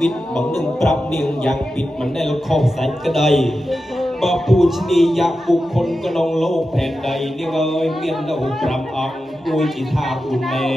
วิตบังหนึ่งปรับเนียงอย่างปิดมันได้ละค รแสนก็ได้บ่ปูชนียาบุคคลก็นองโลกแผ่นใดเนี่ยเอ้ยเมียนเราปรับอังปุยจิทาอุ่นแม่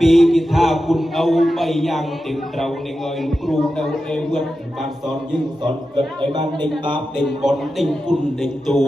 ปีกิทาคุณเอาใบยางเต็มเตราเนี่ยเอ้ยลูกครูเอาเอเวิร์ดบ้านสอนยิ่งสอนเกิดไอ้บ้านเด้งบาปเด้งบอลเด้งปุ่นเด้งตู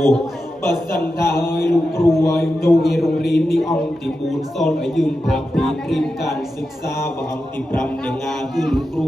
บัสันทาเอ้ยลูกครูเอ้ยดูอีโรงรียนนี่อ่องติบูนซ่อนไอ้ยืนภาคปีเรียนการศึกษาบ่อ่องติปรำเนี่ยงาขึ้นลู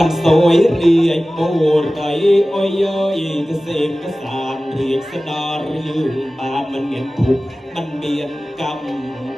มันสนายข้างแผ่นใดปันโสยเรียกโบไรอ้อยย่อยเกษมกสารเรียกสดาเรื่งบ้านมันเหมียนทุกมันเมียนกรรม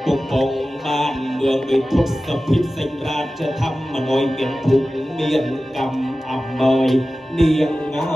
ปกป้องบ้านเมืองโดยทศพิษเส้นราชธรรมมันน้อยเมียนทุกเมียนกรรมอ่ำบอยเนียงงา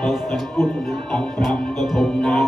ประสันกุลตังพรำก็ทมนา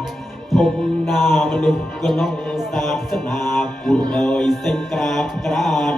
ทมนามนุษย์ก็น้องศาสนากุเลยเส้นกราบกราน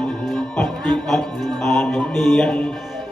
ปฏิบัติบานโรงเรียน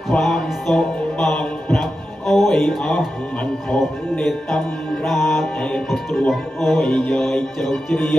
ความทรงบางปรับโอ้ยอ๋อมันคงในตำราแต่ประตรวงโอ้ยเยยเจ้าเจีย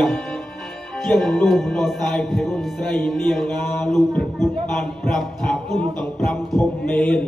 เที่ยงลูกนอสายเพรุ่นไสเนียงาลูกประพุทธบานปรับถาคุณต้องปรำทมเมน